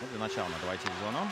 Ну, для начала надо войти в зону.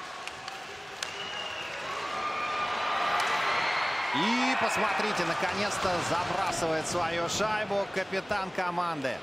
И посмотрите, наконец-то забрасывает свою шайбу капитан команды.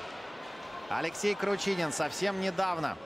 Алексей Кручинин совсем недавно.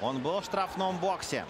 Он был в штрафном боксе.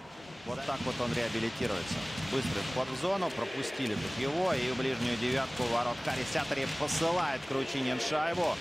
Вот так вот он реабилитируется. Быстрый вход в зону. Пропустили тут его. И в ближнюю девятку ворот Хари Сятари посылает Кручинин шайбу.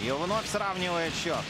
И вновь сравнивает счет.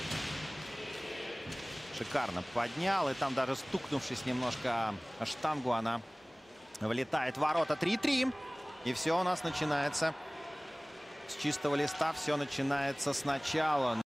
Шикарно поднял. И там даже стукнувшись немножко штангу, она влетает в ворота 3-3. И все у нас начинается с чистого листа. Все начинается сначала.